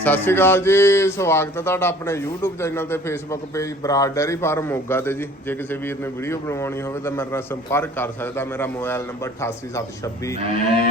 ਸਤਿ ਸ਼੍ਰੀ ਅਕਾਲ ਜੀ, ਸਵਾਗਤ ਹੈ ਤੁਹਾਡਾ ਆਪਣੇ YouTube ਚੈਨਲ ਤੇ Facebook page Brar dairy farm Moga ਤੇ ਜੀ। ਜੇ ਕਿਸੇ ਵੀਰ ਨੇ ਵੀਡੀਓ ਬਣਵਾਉਣੀ ਹੋਵੇ ਤਾਂ ਮੇਰੇ ਨਾਲ ਸੰਪਰਕ ਕਰ ਸਕਦਾ। ਮੇਰਾ ਮੋਬਾਈਲ ਨੰਬਰ 8876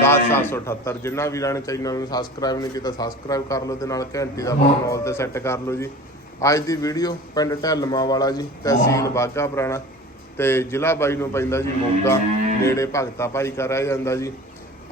10778 ਜਿੰਨਾ ਵੀਰਾਂ ਨੇ ਚੈਨਲ ਨੂੰ ਸਬਸਕ੍ਰਾਈਬ ਨਹੀਂ ਕੀਤਾ ਸਬਸਕ੍ਰਾਈਬ ਕਰ ਲਓ ਤੇ ਨਾਲ ਘੰਟੀ ਦਾ ਬਟਨ ਆਲ ਤੇ ਸੈੱਟ ਕਰ ਲਓ ਜੀ। ਅੱਜ ਦੀ ਵੀਡੀਓ ਪਿੰਡ ਢਲਮਾ ਵਾਲਾ ਜੀ, ਤਹਿਸੀਲ ਬਾਗਾ ਪੁਰਾਣਾ ਤੇ ਜ਼ਿਲ੍ਹਾ ਬਾਈ ਨੂੰ ਪੈਂਦਾ ਜੀ ਮੋਗਾ। ਨੇੜੇ ਭਗਤਾ ਭਾਈ ਕਾ ਰਹਿ ਜਾਂਦਾ ਜੀ।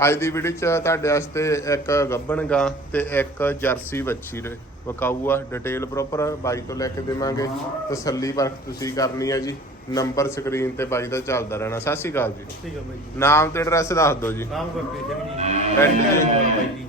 ਅੱਜ ਦੀ ਵੀਡੀਓ ਚ ਤੁਹਾਡੇ ਵਾਸਤੇ ਇੱਕ ਗੱਬਣ ਗਾਂ ਤੇ ਇੱਕ ਜਰਸੀ ਵੱਛੀ ਦੇ ਵਕਾਊ ਆ। ਡਿਟੇਲ ਪ੍ਰੋਪਰ ਬਾਈ ਤੋਂ ਲੈ ਕੇ ਦੇਵਾਂਗੇ। ਤਸੱਲੀ ਪਰਖ ਤੁਸੀਂ ਕਰਨੀ ਆ ਜੀ। ਨੰਬਰ ਸਕਰੀਨ ਤੇ ਬਾਈ ਦਾ ਚੱਲਦਾ ਰਹਿਣਾ। ਸਤਿ ਸ਼੍ਰੀ ਅਕਾਲ ਜੀ। ਠੀਕ ਹੈ ਬਾਈ ਜੀ। ਨਾਮ ਤੇ ਐਡਰੈਸ ਦੱਸ ਦਿਓ ਜੀ। ਨਾਮ ਗੁਰਪ੍ਰੀਤ ਸਿੰਘ ਜੀ ਪਿੰਡ ਜੀ? ਮੋਹਾਲੀ ਬਾਈ ਜੀ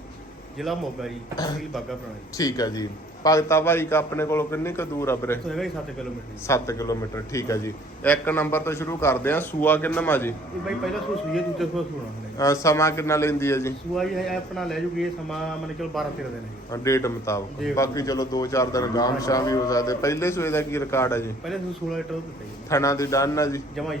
ਜ਼ਿਲ੍ਹਾ ਮੋਗਾ ਜੀ ਤਹਿਸੀਲ ਬਾਗਾ ਪੁਰਾਣਾ ਠੀਕ ਆ ਜੀ। ਭਗਤਾ ਭਾਈ ਕਾ ਆਪਣੇ ਕੋਲੋਂ ਕਿੰਨੀ ਕੁ ਦੂਰ ਆ ਵੀਰੇ? ਹੈਗਾ ਜੀ 7 ਕਿਲੋਮੀਟਰ ਜੀ। 7 ਕਿਲੋਮੀਟਰ ਠੀਕ ਆ ਜੀ। ਇੱਕ ਨੰਬਰ ਤੋਂ ਸ਼ੁਰੂ ਕਰਦੇ ਆ ਸੂਆ ਕਿੰਨਾ ਜੀ? ਇਹ ਬਾਈ ਪਹਿਲਾ ਸੂ ਸੂਈਏ ਦੂਜਾ ਸੂ ਸੁਣਾ ਹੁੰਦਾ ਅਹ ਸਮਾਂ ਕਿੰਨਾ ਲੈਂਦੀ ਹੈ ਜੀ? ਸੂਆ ਜੀ ਇਹ ਆਪਣਾ ਲੈ ਜੂਗੀ ਇਹ ਸਮਾਂ ਮਨ ਚਲ 12 13 ਦਿਨ ਹੈ। ਡੇਟ ਮੁਤਾਬਕ। ਬਾਕੀ ਚਲੋ 2-4 ਦਿਨ ਗਾਮ ਸ਼ਾਮ ਵੀ ਹੋ ਸਕਦੇ। ਪਹਿਲੇ ਸੂਏ ਦਾ ਕੀ ਰਿਕਾਰਡ ਹੈ ਜੀ? ਪਹਿਲੇ ਸੂ 16 ਲੀਟਰ ਦੁੱਧ ਦਿੱਤਾ ਜੀ। ਥਣਾ ਦੀ ਡਨ ਆ ਜੀ? ਜਮਾ ਜੀ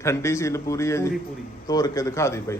ਠੰਡੀ ਸੀਲ ਪੂਰੀ ਹੈ ਪੂਰੀ ਜੀ? ਪੂਰੀ ਤੋੜ ਕੇ ਦਿਖਾ ਦੀ ਬਾਈ।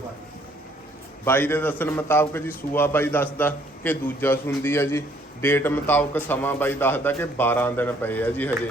ਬਾਈ ਦੇ ਦੱਸਣ ਮੁਤਾਬਕ ਜੀ ਸੂਆ ਬਾਈ ਦੱਸਦਾ ਕਿ ਦੂਜਾ ਸੁੰਦੀ ਆ ਜੀ। ਡੇਟ ਮੁਤਾਬਕ ਸਮਾਂ ਬਾਈ ਦੱਸਦਾ ਕਿ 12 ਦਿਨ ਪਏ ਆ ਜੀ ਹਜੇ।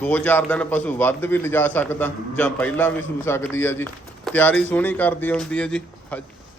2-4 ਦਿਨ ਪਸ਼ੂ ਵੱਧ ਵੀ ਲਿਜਾ ਸਕਦਾ, ਜਾਂ ਪਹਿਲਾਂ ਵੀ ਸੂ ਸਕਦੀ ਆ ਜੀ। ਤਿਆਰੀ ਸੋਹਣੀ ਕਰਦੀ ਹੁੰਦੀ ਹੈ ਜੀ।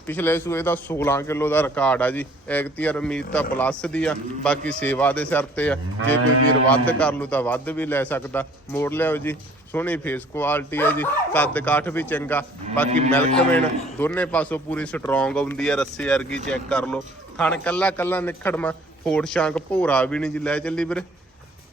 ਪਿਛਲੇ ਸੂਏ ਦਾ 16 ਕਿਲੋ ਦਾ ਰਿਕਾਰਡ ਆ ਜੀ। ਐਗਤੀਆਰ ਉਮੀਦ ਤਾਂ ਪਲੱਸ ਦੀ ਆ, ਬਾਕੀ ਸੇਵਾ ਦੇ ਸਿਰ ਤੇ ਆ। ਜੇ ਕੋਈ ਵੀਰ ਵੱਧ ਕਰ ਲੂ ਤਾਂ ਵੱਧ ਵੀ ਲੈ ਸਕਦਾ। ਮੋੜ ਲਿਆਓ ਜੀ। ਸੋਹਣੀ ਫੇਸ ਕੁਆਲਿਟੀ ਆ ਜੀ। ਕੱਦ ਕਾਠ ਵੀ ਚੰਗਾ। ਬਾਕੀ ਮਿਲਕ ਵੇਣ ਦੋਨੇ ਪਾਸੋਂ ਪੂਰੀ ਸਟਰੋਂਗ ਆਉਂਦੀ ਹੈ ਰੱਸੇ ਵਰਗੀ ਚੈੱਕ ਕਰ ਲਓ। ਥਣ ਕੱਲਾ ਕੱਲਾ ਨਿਖੜਮਾ। ਫੋੜ ਸ਼ਾਂਕ ਭੋਰਾ ਵੀ ਨਹੀਂ ਜੀ, ਲੈ ਚੱਲੀ ਵੀਰੇ।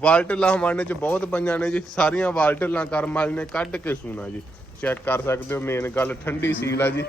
ਵਾਲਟਲਾਂ ਹਮਾਨੇ ਚ ਬਹੁਤ ਪੰਜਾਂ ਨੇ ਜੀ, ਸਾਰੀਆਂ ਵਾਲਟਲਾਂ ਕਰਮ ਵਾਲੇ ਨੇ ਕੱਢ ਕੇ ਸੂਣਾ ਜੀ। ਚੈੱਕ ਕਰ ਸਕਦੇ ਹੋ ਮੇਨ ਗੱਲ ਠੰਡੀ ਸੀਲ ਆ ਜੀ।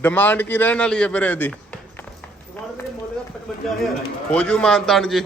ਡਿਮਾਂਡ ਕੀ ਰਹਿਣ ਵਾਲੀ ਹੈ ਵੀਰੇ ਇਹਦੀ? ਦੁਕਾਨ ਦੇ ਮੁੱਲ ਦਾ 55000 ਹੈ ਜੀ ਹੋ ਜੂ ਮਾਨਤਾਨ ਜੀ।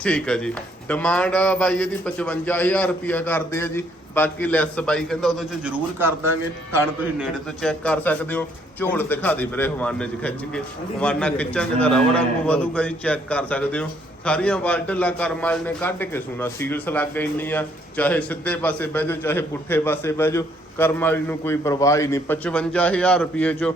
ਠੀਕ ਹੈ ਜੀ। ਡਿਮਾਂਡ ਬਾਈ, ਇਹਦੀ 55000 ਰੁਪਿਆ ਕਰਦੇ ਆ ਜੀ। ਬਾਕੀ ਲੈਸ ਬਾਈ ਕਹਿੰਦਾ ਉਹਦੇ ਚ ਜ਼ਰੂਰ ਕਰ ਦਾਂਗੇ। ਥਣ ਤੁਸੀਂ ਨੇੜੇ ਤੋਂ ਚੈੱਕ ਕਰ ਸਕਦੇ ਹੋ। ਝੋਲ ਦਿਖਾ ਦੇ ਵੀਰੇ ਹਵਾਨੇ 'ਚ ਖਿੱਚ ਕੇ। ਹਵਾਨਾ ਖਿੱਚਾਂਗੇ ਤਾਂ ਰਬੜ ਵਾਂਗੂ ਵਧੂਗਾ ਜੀ ਚੈੱਕ ਕਰ ਸਕਦੇ ਹੋ। ਸਾਰੀਆਂ ਵਾਲਟਲਾਂ ਕਰਮਾਲ ਨੇ ਕੱਢ ਕੇ ਸੁਣਾ। ਸੀਲਸ ਲੱਗ ਗਈ ਇੰਨੀ ਆ। ਚਾਹੇ ਸਿੱਧੇ ਪਾਸੇ ਬਹਿ ਜਾਓ ਚਾਹੇ ਪੁੱਠੇ ਪਾਸੇ ਬਹਿ ਜਾਓ। ਕਰਮਾਲੀ ਨੂੰ ਕੋਈ ਪਰਵਾਹ ਹੀ ਨਹੀਂ। 55000 ਰੁਪਏ ਚੋਂ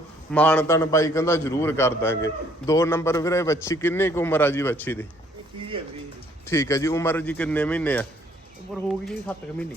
ਮਾਨਤਨ ਬਾਈ ਕਹਿੰਦਾ ਜ਼ਰੂਰ ਕਰ ਦਾਂਗੇ। ਦੋ ਨੰਬਰ ਵੀਰੇ ਬੱਚੀ ਕਿੰਨੀ ਕੁ ਉਮਰ ਆ ਜੀ ਬੱਚੀ ਦੀ? ਠੀਕ ਹੈ ਜੀ ਉਮਰ ਜੀ ਕਿੰਨੇ ਮਹੀਨੇ ਆ? ਉਮਰ ਹੋ ਗਈ ਜੀ 7 ਮਹੀਨੇ।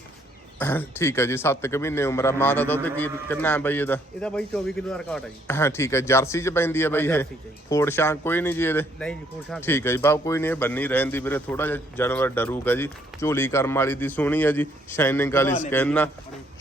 ਠੀਕ ਹੈ ਜੀ 7 ਕੁ ਮਹੀਨੇ ਉਮਰ ਆ। ਮਾਂ ਦਾ ਦੁੱਧ ਕੀ ਕਿੰਨਾ ਹੈ ਬਾਈ ਇਹਦਾ? ਇਹਦਾ ਬਾਈ 24 ਕਿਲੋ ਦਾ ਰਿਕਾਰਡ ਹੈ ਜੀ। ਹਾਂ ਠੀਕ ਹੈ ਜਰਸੀ ਚ ਪੈਂਦੀ ਹੈ ਬਾਈ ਇਹ? ਜਰਸੀ ਚ ਜੀ। ਫੋੜ ਸ਼ਾਂਕ ਕੋਈ ਨਹੀਂ ਜੀ ਇਹਦੇ? ਨਹੀਂ ਜੀ ਫੋਰ ਸ਼ਾਂਤ ਠੀਕ ਹੈ ਜੀ ਬਾਬ ਕੋਈ ਨਹੀਂ ਇਹ ਬੰਨੀ ਰਹਿੰਦੀ ਵੀਰੇ ਥੋੜਾ ਜਿਹਾ ਜਾਨਵਰ ਡਰੂਗਾ ਜੀ। ਝੋਲੀ ਕਰਮ ਵਾਲੀ ਦੀ ਸੋਹਣੀ ਹੈ ਜੀ ਸ਼ਾਈਨਿੰਗ ਵਾਲੀ ਸਕਿਨ ਆ।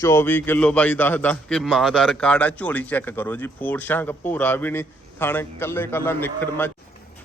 24 ਕਿਲੋ ਬਾਈ ਦੱਸਦਾ ਕਿ ਮਾਂ ਦਾ ਰਿਕਾਰਡ ਆ ਝੋਲੀ ਚੈੱਕ ਕਰੋ ਜੀ। ਫੋੜ ਸ਼ਾਂਕ ਭੋਰਾ ਵੀ ਨਹੀਂ ਥਾਣੇ ਕੱਲੇ ਕੱਲਾ ਨਿਖੜਮਾ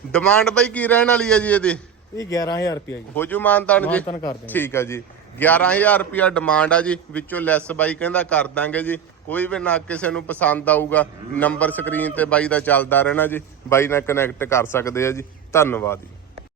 ਡਿਮਾਂਡ ਬਾਈ ਕੀ ਰਹਿਣ ਵਾਲੀ ਹੈ ਜੀ ਇਹਦੀ? ਇਹ 11000 ਰੁਪਏ ਜੀ। ਹੋ ਜੂ ਮਾਨਤਾਨ ਜੀ? ਮਾਨਤਾਨ ਕਰ ਦਿਆਂਗੇ। ਠੀਕ ਆ ਜੀ। 11000 ਰੁਪਿਆ ਡਿਮਾਂਡ ਆ ਜੀ। ਵਿੱਚੋਂ ਲੈਸ ਬਾਈ ਕਹਿੰਦਾ ਕਰ ਦਾਂਗੇ ਜੀ। ਕੋਈ ਵੀ ਨਾ ਕਿਸੇ ਨੂੰ ਪਸੰਦ ਆਊਗਾ ਨੰਬਰ ਸਕਰੀਨ ਤੇ ਬਾਈ ਦਾ ਚੱਲਦਾ ਰਹਿਣਾ ਜੀ। ਬਾਈ ਨਾਲ ਕਨੈਕਟ ਕਰ ਸਕਦੇ ਆ ਜੀ। ਧੰਨਵਾਦ ਜੀ।